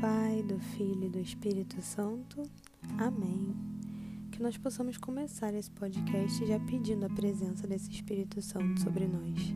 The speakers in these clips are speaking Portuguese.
Pai, do Filho e do Espírito Santo. Amém. Que nós possamos começar esse podcast já pedindo a presença desse Espírito Santo sobre nós.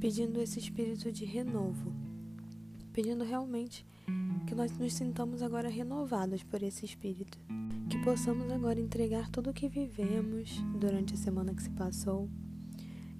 Pedindo esse espírito de renovo. Pedindo realmente que nós nos sintamos agora renovados por esse espírito. Que possamos agora entregar tudo o que vivemos durante a semana que se passou,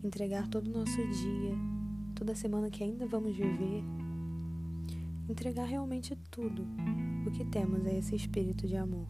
entregar todo o nosso dia, toda a semana que ainda vamos viver, entregar realmente tudo o que temos a esse espírito de amor.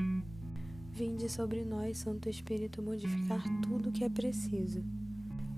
Vinde sobre nós, Santo Espírito, modificar tudo o que é preciso.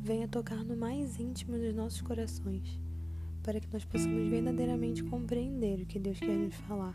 Venha tocar no mais íntimo dos nossos corações para que nós possamos verdadeiramente compreender o que Deus quer nos falar,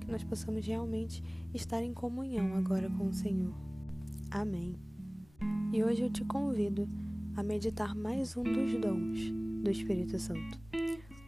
que nós possamos realmente estar em comunhão agora com o Senhor. Amém. E hoje eu te convido a meditar mais um dos dons do Espírito Santo,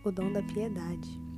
o dom da piedade.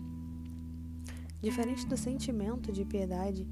Diferente do sentimento de piedade,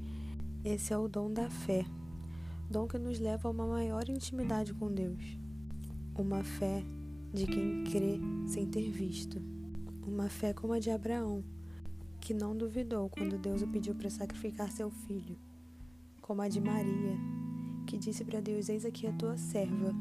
esse é o dom da fé, dom que nos leva a uma maior intimidade com Deus, uma fé de quem crê sem ter visto. Uma fé como a de Abraão, que não duvidou quando Deus o pediu para sacrificar seu filho. Como a de Maria, que disse para Deus: Eis aqui a tua serva,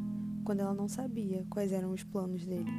quando ela não sabia quais eram os planos dele.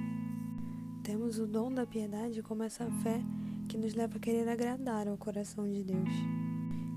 Temos o dom da piedade como essa fé que nos leva a querer agradar ao coração de Deus,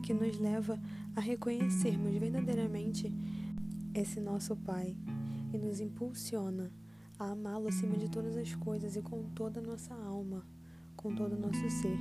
que nos leva a reconhecermos verdadeiramente esse nosso Pai e nos impulsiona a amá-lo acima de todas as coisas e com toda a nossa alma, com todo o nosso ser.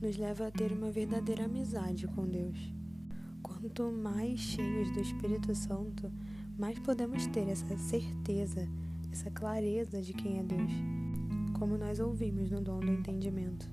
Nos leva a ter uma verdadeira amizade com Deus. Quanto mais cheios do Espírito Santo, mais podemos ter essa certeza, essa clareza de quem é Deus, como nós ouvimos no dom do entendimento.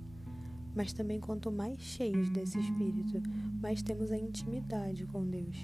Mas também, quanto mais cheios desse Espírito, mais temos a intimidade com Deus,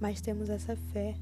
mais temos essa fé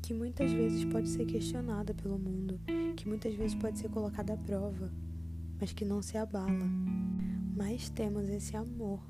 que muitas vezes pode ser questionada pelo mundo, que muitas vezes pode ser colocada à prova, mas que não se abala. Mas temos esse amor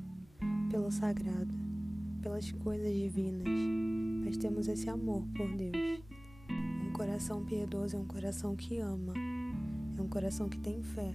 pelo sagrado, pelas coisas divinas, mas temos esse amor por Deus. Um coração piedoso é um coração que ama, é um coração que tem fé,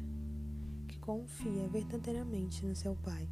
que confia verdadeiramente no seu Pai.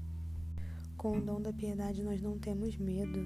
Com o dom da piedade, nós não temos medo,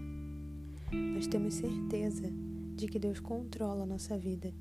nós temos certeza de que Deus controla a nossa vida,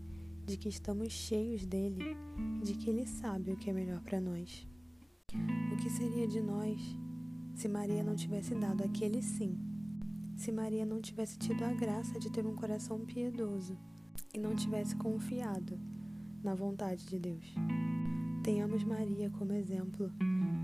de que estamos cheios dele, de que ele sabe o que é melhor para nós. O que seria de nós se Maria não tivesse dado aquele sim? Se Maria não tivesse tido a graça de ter um coração piedoso e não tivesse confiado na vontade de Deus? Tenhamos Maria como exemplo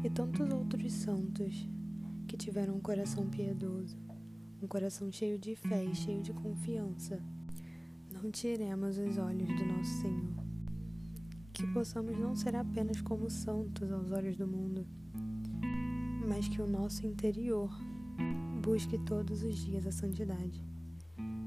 e tantos outros santos que tiveram um coração piedoso, um coração cheio de fé e cheio de confiança não tiremos os olhos do nosso Senhor. Que possamos não ser apenas como santos aos olhos do mundo, mas que o nosso interior busque todos os dias a santidade.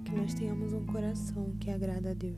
Que nós tenhamos um coração que agrada a Deus.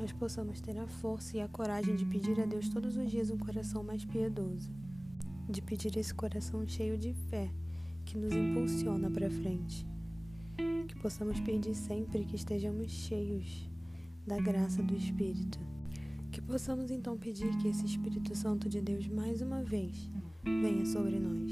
Que nós possamos ter a força e a coragem de pedir a Deus todos os dias um coração mais piedoso. De pedir esse coração cheio de fé que nos impulsiona para frente possamos pedir sempre que estejamos cheios da graça do Espírito. Que possamos então pedir que esse Espírito Santo de Deus mais uma vez venha sobre nós,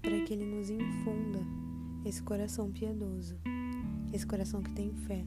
para que ele nos infunda esse coração piedoso, esse coração que tem fé,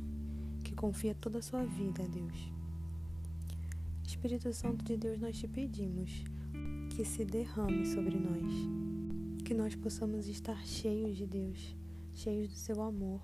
que confia toda a sua vida a Deus. Espírito Santo de Deus, nós te pedimos que se derrame sobre nós, que nós possamos estar cheios de Deus cheios do seu amor.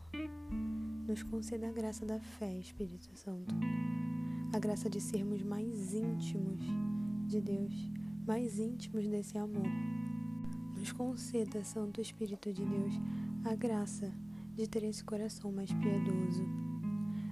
Nos conceda a graça da fé, Espírito Santo, a graça de sermos mais íntimos de Deus, mais íntimos desse amor. Nos conceda, Santo Espírito de Deus, a graça de ter esse coração mais piedoso,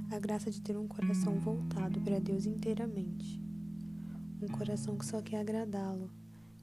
a graça de ter um coração voltado para Deus inteiramente, um coração que só quer agradá-lo,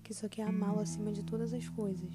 que só quer amá-lo acima de todas as coisas.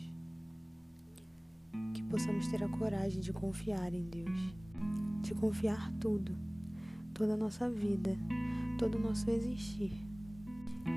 Que possamos ter a coragem de confiar em Deus, de confiar tudo, toda a nossa vida, todo o nosso existir.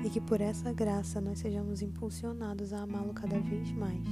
E que por essa graça nós sejamos impulsionados a amá-lo cada vez mais.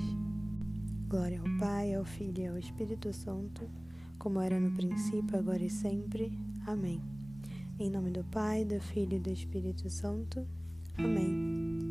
Glória ao Pai, ao Filho e ao Espírito Santo, como era no princípio, agora e sempre. Amém. Em nome do Pai, do Filho e do Espírito Santo. Amém.